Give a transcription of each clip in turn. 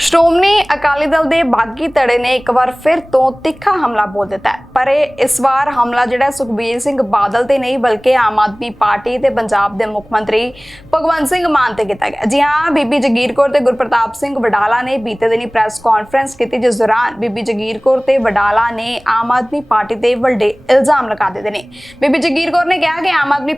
ਸ਼੍ਰੋਮਣੀ ਅਕਾਲੀ ਦਲ ਦੇ ਬਾਗੀ ਧੜੇ ਨੇ ਇੱਕ ਵਾਰ ਫਿਰ ਤੋਂ ਤਿੱਖਾ ਹਮਲਾ ਬੋਲ ਦਿੱਤਾ ਹੈ। ਪਰ ਇਹ ਇਸ ਵਾਰ ਹਮਲਾ ਜਿਹੜਾ ਸੁਖਬੀਰ ਸਿੰਘ ਬਾਦਲ ਤੇ ਨਹੀਂ, ਬਲਕਿ ਆਮ ਆਦਮੀ ਪਾਰਟੀ ਤੇ ਪੰਜਾਬ ਦੇ ਮੁੱਖ ਮੰਤਰੀ ਭਗਵੰਤ ਸਿੰਘ ਮਾਨ ਤੇ ਕੀਤਾ ਗਿਆ। ਜੀ ਹਾਂ, ਬੀਬੀ ਜਗੀਰ ਕੌਰ ਤੇ ਗੁਰਪ੍ਰਤਾਪ ਸਿੰਘ ਵਡਾਲਾ ਨੇ ਬੀਤੇ ਦਿਨੀ ਪ੍ਰੈਸ ਕਾਨਫਰੰਸ ਕੀਤੀ, ਜਿਸ ਦੌਰਾਨ ਬੀਬੀ ਜਗੀਰ ਕੌਰ ਤੇ ਵਡਾਲਾ ਨੇ ਆਮ ਆਦਮੀ ਪਾਰਟੀ ਤੇ ਵੱਡੇ ਇਲਜ਼ਾਮ ਲਗਾ ਦਿੱਤੇ ਨੇ। ਬੀਬੀ ਜਗੀਰ ਕੌਰ ਨੇ ਕਿਹਾ ਕਿ ਆਮ ਆਦਮੀ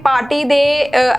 ਪਾਰਟੀ ਦੇ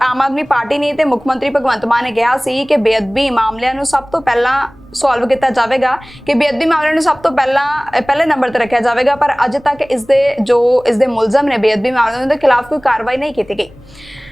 ਆਮ ਆਦਮੀ ਪਾਰਟੀ ਨੇ ਤੇ ਮੁੱਖ ਮੰਤਰੀ ਭਗਵੰਤ ਮਾਨ ਨੇ ਕਿਹਾ ਸੀ ਕਿ ਬੇਅਦਬੀ ਮਾਮਲਿਆਂ ਨੂੰ ਸਭ ਤੋਂ ਪਹਿਲਾਂ ਸੋਲਵ ਕੀਤਾ ਜਾਵੇਗਾ ਕਿ ਬੇਅਦਬੀ ਮਾਮਲੇ ਨੂੰ ਸਭ ਤੋਂ ਪਹਿਲਾਂ ਪਹਿਲੇ ਨੰਬਰ ਤੇ ਰੱਖਿਆ ਜਾਵੇਗਾ, ਪਰ ਅੱਜ ਤੱਕ ਇਸ ਦੇ ਜੋ, ਇਸ ਦੇ ਮੁਲਜ਼ਮ ਨੇ ਬੇਅਦਬੀ ਮਾਮਲੇ ਦੇ ਖਿਲਾਫ ਕੋਈ ਕਾਰਵਾਈ ਨਹੀਂ ਕੀਤੀ ਗਈ।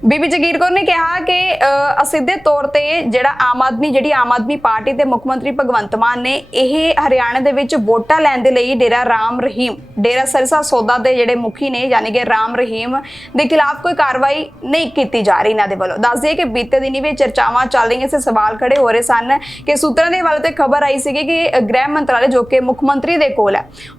ਬੀਬੀ ਜਗੀਰ ਕੌਰ ਨੇ ਕਿਹਾ ਕਿ ਅ, ਅਸਿੱਧੇ ਤੌਰ ਤੇ ਜਿਹੜਾ ਆਮ ਆਦਮੀ ਜਿਹੜੀ ਆਮ ਆਦਮੀ ਪਾਰਟੀ ਦੇ ਮੁੱਖ ਮੰਤਰੀ ਭਗਵੰਤ ਮਾਨ ਨੇ ਇਹ ਹਰਿਆਣਾ ਦੇ ਵਿੱਚ ਵੋਟਾਂ ਲੈਣ ਦੇ ਲਈ ਡੇਰਾ ਰਾਮ ਰਹੀਮ ਡੇਰਾ ਸਰਸਾ ਸੌਦਾ ਦੇ ਜਿਹੜੇ ਮੁਖੀ ਨੇ ਯਾਨੀ ਕਿ ਰਾਮ ਰਹੀਮ ਦੇ ਖਿਲਾਫ ਕੋਈ ਕਾਰਵਾਈ ਨਹੀਂ ਕੀਤੀ ਜਾ ਰਹੀ ਇਹਨਾਂ ਦੇ ਵੱਲੋਂ। ਦੱਸ ਦਈਏ ਕਿ ਬੀਤੇ ਦਿਨੀ ਵੀ ਚਰਚਾਵਾਂ ਚੱਲ ਰਹੀਆਂ ਸੀ ਸਵਾਲ ਖੜੇ ਹੋ ਰਹੇ ਸਨ ਕਿ ਸੂਤਰਾਂ ਦੇ ਹਵਾਲੇ ਤੇ ਖਬਰ ਆਈ ਸੀਗੀ ਕਿ ਗ੍ਰਹਿ ਮੰਤਰਾਲੇ ਜੋ ਕਿ ਮੁੱਖ ਮੰਤਰੀ ਦੇ ਕੋਲ ਹੈ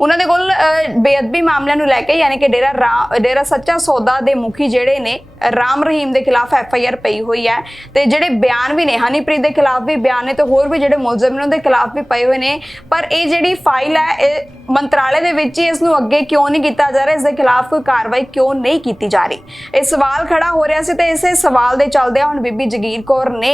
ਉਹਨਾਂ ਦੇ ਕੋਲ ਬੇਅਦਬੀ ਮਾਮਲਿਆਂ ਨੂੰ ਲੈ ਕੇ ਯਾਨੀ ਕਿ ਡੇਰਾ ਡੇਰਾ ਸੱਚਾ ਸੌਦਾ ਦੇ ਮੁਖੀ ਜਿਹੜੇ ਨੇ ਰਾਮ ਰਹੀਮ ਦੇ ਖਿਲਾਫ ਐਫ ਆਈ ਆਰ ਪਈ ਹੋਈ ਹੈ ਤੇ ਜਿਹੜੇ ਬਿਆਨ ਵੀ ਨੇ, ਹਨੀਪ੍ਰੀਤ ਦੇ ਖਿਲਾਫ ਵੀ ਬਿਆਨ ਨੇ ਤੇ ਹੋਰ ਵੀ ਜਿਹੜੇ ਮੁਲਜ਼ਮ ਨੇ ਉਹਦੇ ਖਿਲਾਫ ਵੀ ਪਏ ਹੋਏ ਨੇ। ਪਰ ਇਹ ਜਿਹੜੀ ਫਾਈਲ ਹੈ, ਇਹ ਮੰਤਰਾਲੇ ਦੇ ਵਿੱਚ ਹੀ ਇਸ ਨੂੰ ਅੱਗੇ ਕਿਉਂ ਨਹੀਂ ਕੀਤਾ ਜਾ ਰਿਹਾ ਇਸ ਦੇ ਖਿਲਾਫ ਕੋਈ ਕਾਰਵਾਈ ਕਿਉਂ ਨਹੀਂ ਕੀਤੀ ਜਾ ਰਹੀ? ਇਹ ਸਵਾਲ ਖੜਾ ਹੋ ਰਿਹਾ ਸੀ ਤੇ ਇਸੇ ਸਵਾਲ ਦੇ ਚੱਲਦੇ ਹੁਣ ਬੀਬੀ ਜਗੀਰ ਕੌਰ ਨੇ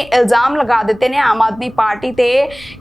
ਇਲਜ਼ਾਮ ਲਗਾ ਦਿੱਤੇ ਨੇ ਆਮ ਆਦਮੀ ਪਾਰਟੀ ਤੇ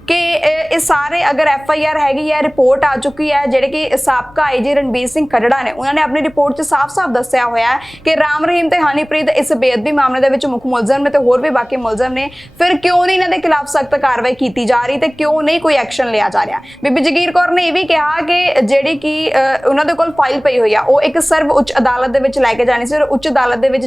ਕਿ ਇਹ ਸਾਰੇ ਅਗਰ ਐਫ ਆਈ ਆਰ ਹੈਗੀ ਹੈ, ਰਿਪੋਰਟ ਆ ਚੁੱਕੀ ਹੈ, ਜਿਹੜੇ ਕਿ ਸਾਬਕਾ ਆਈਜੀ ਰਣਬੀਰ ਸਿੰਘ ਖਰੜਾ ਨੇ, ਉਹਨਾਂ ਨੇ ਆਪਣੀ ਰਿਪੋਰਟ 'ਚ ਸਾਫ਼-ਸਾਫ਼ ਦੱਸਿਆ ਹੋਇਆ ਹੈ ਕਿ ਰਾਮ ਰਹੀਮ ਤੇ ਹਨੀਪ੍ਰੀਤ ਇਸ ਬੇਅਦਬੀ ਮਾਮਲੇ ਦੇ ਵਿੱਚ ਮੁੱਖ ਮੁਲਜ਼ਮ ਨੇ ਤੇ ਹੋਰ ਵੀ ਬਾਕੀ ਮੁਲਜ਼ਮ ਨੇ। ਫਿਰ ਕਿਉਂ ਨਹੀਂ ਇਹਨਾਂ ਦੇ ਖਿਲਾਫ ਸਖਤ ਕਾਰਵਾਈ ਕੀਤੀ ਜਾ ਰਹੀ ਤੇ ਕਿਉਂ ਨਹੀਂ ਕੋਈ ਐਕਸ਼ਨ ਲਿਆ ਜਾ ਰਿਹਾ? ਬੀਬੀ ਜਗੀਰ ਕੌਰ ਨੇ ਇਹ ਵੀ ਕਿਹਾ ਕਿ ਜਿਹੜੀ ਕਿ ਉਹਨਾਂ ਦੇ ਕੋਲ ਫਾਈਲ ਪਈ ਹੋਈ ਆ, ਉਹ ਇੱਕ ਸਰਵ ਉੱਚ ਅਦਾਲਤ ਦੇ ਵਿੱਚ ਲੈ ਕੇ ਜਾਣੀ ਸੀ ਔਰ ਉੱਚ ਅਦਾਲਤ ਦੇ ਵਿੱਚ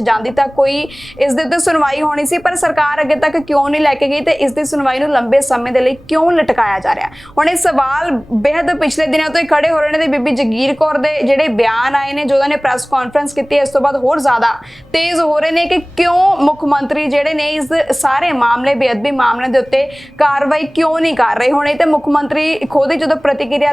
ਜਾਂਦੀ ਤਾਂ ਕੋਈ ਇਸ ਦੇ ਉੱਤੇ ਸੁਣਵਾਈ ਹੋਣੀ ਸੀ, ਪਰ ਸਰਕਾਰ ਅੱਗੇ ਤੱਕ ਕਿਉਂ ਨਹੀਂ ਲੈ ਕੇ ਗਈ ਤੇ ਇਸ ਦੀ ਸੁਣਵਾਈ ਨੂੰ ਲੰਬੇ ਸਮੇਂ ਦੇ ਲਈ ਕਿਉਂ ਲਟਕਾਇਆ ਜਾ ਰਿਹਾ? ਹੁਣ ਇਹ ਸਵਾਲ ਬੇहद ਪਿਛਲੇ ਦਿਨਾਂ ਤੋਂ ਹੀ ਖੜੇ ਹੋ ਰਹੇ ਨੇ ਤੇ ਬੀਬੀ ਜਗੀਰ ਕੌਰ ਦੇ ਜਿਹੜੇ ਬਿਆਨ ਆਏ ਨੇ, ਜੋ ਉਹਨਾਂ ਨੇ ਪ੍ਰੈਸ ਕਾਨਫਰੰਸ ਕੀਤੀ ਇਸ ਤੋਂ ਬਾਅਦ ਹੋਰ ਜ਼ਿਆਦਾ ਤੇਜ਼ ਹੋ ਰਹੇ ਨੇ ਕਿ ਕਿਉਂ ਮੁੱਖ ਮੰਤਰੀ ਜਿਹੜੇ ਨੇ ਇਸ ਸਾਰੇ ਮਾਮਲੇ, ਬੇਅਦਬੀ ਮਾਮਲਿਆਂ ਦੇ ਉੱਤੇ ਕਾਰਵਾਈ ਕਿਉਂ ਨਹੀਂ ਕਰ ਰਹੇ ਹੁਣ? ਇਹ ਤੇ ਮੁੱਖ ਮੰਤਰੀ ਖੁਦ ਜਦੋਂ ਪ੍ਰਤੀਕਿਰਿਆ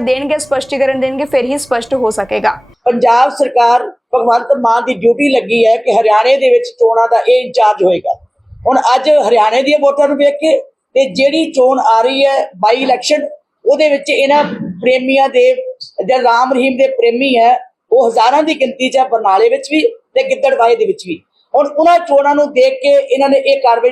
ਦੇਣਗੇ, ਸਪਸ਼ਟੀਕਰਨ ਦੇਣਗੇ, ਫਿਰ ਹੀ ਸਪਸ਼ਟ ਹੋ ਸਕੇਗਾ। ਪੰਜਾਬ ਸਰਕਾਰ ਭਗਵੰਤ ਮਾਨ ਦੀ ਡਿਊਟੀ ਲੱਗੀ ਹੈ ਕਿ ਹਰਿਆਣੇ ਦੇ ਵਿੱਚ ਚੋਣਾਂ ਦਾ ਇਹ ਇੰਚਾਰਜ ਹੋਏਗਾ। ਹੁਣ ਅੱਜ ਹਰਿਆਣੇ ਦੀਆਂ ਵੋਟਾਂ ਨੂੰ ਵੇਖ ਕੇ ਤੇ ਜਿਹੜੀ ਚੋਣ ਆ ਰਹੀ ਹੈ ਬਾਈ ਇਲੈਕਸ਼ਨ, ਉਹਦੇ ਵਿੱਚ ਇਹਨਾਂ ਪ੍ਰੇਮੀਆਂ ਦੇ ਜਿਹੜੇ ਰਾਮ ਰਹੀਮ ਦੇ ਪ੍ਰੇਮੀ ਹੈ, ਉਹ ਹਜ਼ਾਰਾਂ ਦੀ ਗਿਣਤੀ 'ਚ ਬਰਨਾਲੇ ਵਿੱਚ ਵੀ। ਤੇ ਗਿੱਦੜਵਾਹੇ ਦੇ ਵਿੱਚ ਵੀ। ਹੁਣ ਉਹਨਾਂ ਚੋਣਾਂ ਨੂੰ ਦੇਖ ਕੇ ਇਹਨਾਂ ਨੇ ਇਹ ਕਾਰਵਾਈ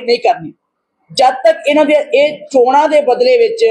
ਨਹੀਂ ਕਰਨੀ। ਜਦ ਤੱਕ ਇਹਨਾਂ ਦੇ ਇਹ ਚੋਣਾਂ ਦੇ ਬਦਲੇ ਵਿੱਚ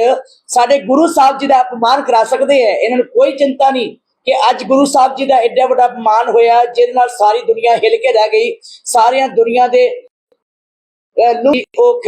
ਸਾਡੇ ਗੁਰੂ ਸਾਹਿਬ ਜੀ ਦਾ ਅਪਮਾਨ ਕਰਾ ਸਕਦੇ ਹੈ ਇਹਨਾਂ ਨੂੰ ਕੋਈ ਚਿੰਤਾ ਨਹੀਂ ਕਿ ਅੱਜ ਗੁਰੂ ਸਾਹਿਬ ਜੀ ਦਾ ਐਡਾ ਵੱਡਾ ਅਪਮਾਨ ਹੋਇਆ ਜਿਹਦੇ ਨਾਲ ਸਾਰੀ ਦੁਨੀਆ ਹਿਲ ਕੇ ਰਹਿ ਗਈ। ਸਾਰੀਆਂ ਦੁਨੀਆ ਦੇ ਅਹ, ਲੋਕ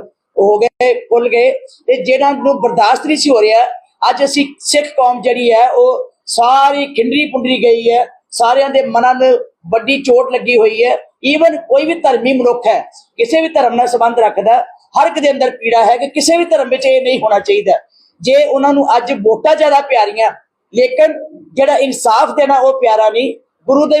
ਹੋ ਗਏ ਭੁੱਲ ਗਏ। ਤੇ ਜਿਹੜਾ ਨੂੰ ਬਰਦਾਸ਼ਤ ਨਹੀਂ ਸੀ ਹੋ ਰਿਹਾ ਅੱਜ ਅਸੀਂ ਸਿੱਖ ਕੌਮ ਜਿਹੜੀ ਹੈ ਉਹ ਸਾਰੀ ਖਿੰਡਰੀ ਪੁੰਡਰੀ ਗਈ ਹੈ। ਸਾਰਿਆਂ ਦੇ ਮਨਾਂ ਨੂੰ ਵੱਡੀ ਚੋਟ ਲੱਗੀ ਹੋਈ ਹੈ। ਈਵਨ ਕੋਈ ਵੀ ਧਰਮੀ ਮਨੁੱਖ ਹੈ, ਕਿਸੇ ਵੀ ਧਰਮ ਨਾਲ ਸੰਬੰਧ ਰੱਖਦਾ, ਹਰ ਇੱਕ ਦੇ ਅੰਦਰ ਪੀੜਾ ਹੈ ਕਿ ਕਿਸੇ ਵੀ ਧਰਮ ਵਿੱਚ ਇਹ ਨਹੀਂ ਹੋਣਾ ਚਾਹੀਦਾ। ਜੇ ਉਹਨਾਂ ਨੂੰ ਅੱਜ ਵੋਟਾਂ ਜ਼ਿਆਦਾ ਪਿਆਰੀਆਂ, ਲੇਕਿਨ ਜਿਹੜਾ ਇਨਸਾਫ ਦੇਣਾ ਉਹ ਪਿਆਰਾ ਨਹੀਂ, ਗੁਰੂ ਦੇ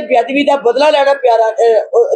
ਬੇਅਦਬੀ ਦਾ ਬਦਲਾ ਲੈਣਾ ਪਿਆਰਾ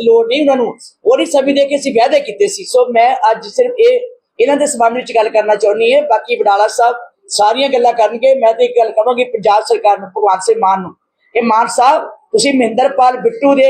ਲੋੜ ਨਹੀਂ ਉਹਨਾਂ ਨੂੰ, ਉਹ ਨਹੀਂ ਸਮਝਦੇ ਕਿ ਅਸੀਂ ਵਾਅਦੇ ਕੀਤੇ ਸੀ। ਸੋ ਮੈਂ ਅੱਜ ਸਿਰਫ ਇਹ, ਇਹਨਾਂ ਦੇ ਸੰਬੰਧ ਵਿੱਚ ਗੱਲ ਕਰਨਾ ਚਾਹੁੰਦੀ ਹੈ। ਬਾਕੀ ਵਡਾਲਾ ਸਾਹਿਬ ਸਾਰੀਆਂ ਗੱਲਾਂ ਕਰਨਗੇ। ਮੈਂ ਤੇ ਇੱਕ ਗੱਲ ਕਹਾਂਗੀ, ਪੰਜਾਬ ਸਰਕਾਰ ਨੂੰ, ਭਗਵਾਨ ਸਿੰਘ ਮਾਨ ਨੂੰ ਇਹ ਮਾਨ ਸਾਹਿਬ ਤੁਸੀਂ ਮਹਿੰਦਰਪਾਲ ਬਿੱਟੂ ਦੇ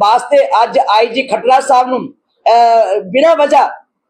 ਵਾਸਤੇ ਅੱਜ ਆਈਜੀ ਖਟਰਾ ਸਾਹਿਬ ਨੂੰ ਬਿਨਾਂ ਵਜ੍ਹਾ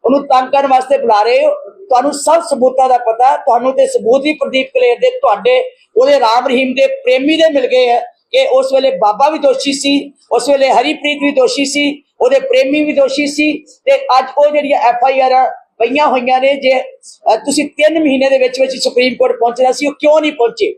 ਉਹਨੂੰ ਤੰਗ ਕਰਨ ਵਾਸਤੇ ਬੁਲਾ ਰਹੇ ਹੋ। ਤੁਹਾਨੂੰ ਸਭ ਸਬੂਤਾਂ ਦਾ ਪਤਾ, ਤੁਹਾਨੂੰ ਤੇ ਸਬੂਤ ਵੀ ਪ੍ਰਦੀਪ ਕਲੇਰ ਦੇ, ਤੁਹਾਡੇ, ਉਹਦੇ ਰਾਮ ਰਹੀਮ ਦੇ ਪ੍ਰੇਮੀ ਦੇ ਮਿਲ ਗਏ ਹੈ ਕਿ ਉਸ ਵੇਲੇ ਬਾਬਾ ਵੀ ਦੋਸ਼ੀ ਸੀ, ਉਸ ਵੇਲੇ ਹਰੀਪ੍ਰੀਤ ਵੀ ਦੋਸ਼ੀ ਸੀ, ਉਹਦੇ ਪ੍ਰੇਮੀ ਵੀ ਦੋਸ਼ੀ ਸੀ ਤੇ ਅੱਜ ਉਹ ਜਿਹੜੀਆਂ ਐਫ ਆਈ ਆਰ ਪਈਆਂ ਹੋਈਆਂ ਨੇ, ਜੇ ਤੁਸੀਂ 3 ਮਹੀਨੇ ਦੇ ਵਿੱਚ ਵਿੱਚ ਸੁਪਰੀਮ ਕੋਰਟ ਪਹੁੰਚਣਾ ਸੀ, ਉਹ ਕਿਉਂ ਨਹੀਂ ਪਹੁੰਚੇ?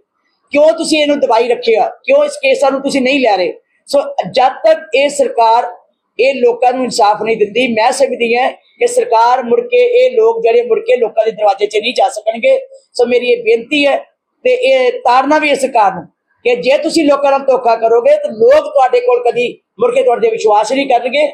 ਕਿਉਂ ਤੁਸੀਂ ਇਹਨੂੰ ਦਬਾਈ ਰੱਖਿਆ ਕਿਉਂ ਇਸ ਕੇਸਾਂ ਨੂੰ ਤੁਸੀਂ ਨਹੀਂ ਲੈ ਰਹੇ? ਸੋ ਜਦ ਤੱਕ ਇਹ ਸਰਕਾਰ ਇਹ ਲੋਕਾਂ ਨੂੰ ਇਨਸਾਫ ਨਹੀਂ ਦਿੰਦੀ, ਮੈਂ ਸਮਝਦੀ ਹਾਂ ਕਿ ਸਰਕਾਰ ਮੁੜ ਕੇ ਇਹ ਲੋਕ ਜਿਹੜੇ ਮੁੜ ਕੇ ਲੋਕਾਂ ਦੇ ਦਰਵਾਜ਼ੇ 'ਚ ਨਹੀਂ ਜਾ ਸਕਣਗੇ। ਸੋ ਮੇਰੀ ਇਹ ਬੇਨਤੀ ਹੈ ਤੇ ਇਹ ਤਾਰਨਾ ਵੀ ਹੈ ਸਰਕਾਰ ਨੂੰ ਕਿ ਜੇ ਤੁਸੀਂ ਲੋਕਾਂ ਨਾਲ ਧੋਖਾ ਕਰੋਗੇ ਤਾਂ ਲੋਕ ਤੁਹਾਡੇ ਕੋਲ ਕਦੀ ਮੁੜ ਕੇ ਤੁਹਾਡੇ ਵਿਸ਼ਵਾਸ ਨਹੀਂ ਕਰਨਗੇ।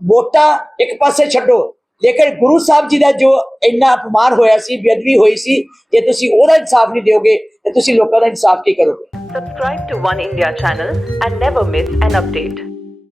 ਵੋਟਾਂ ਇੱਕ ਪਾਸੇ ਛੱਡੋ ਲੇਕਿਨ ਗੁਰੂ ਸਾਹਿਬ ਜੀ ਦਾ ਜੋ ਇੰਨਾ ਅਪਮਾਨ ਹੋਇਆ ਸੀ, ਬੇਅਦਬੀ ਹੋਈ ਸੀ, ਜੇ ਤੁਸੀਂ ਉਹਦਾ ਇਨਸਾਫ ਨਹੀਂ ਦਿਓਗੇ, ਤੇ ਤੁਸੀਂ ਲੋਕਾਂ ਦਾ ਇਨਸਾਫ ਕੀ ਕਰੋਗੇ Subscribe to One India channel and never miss an update.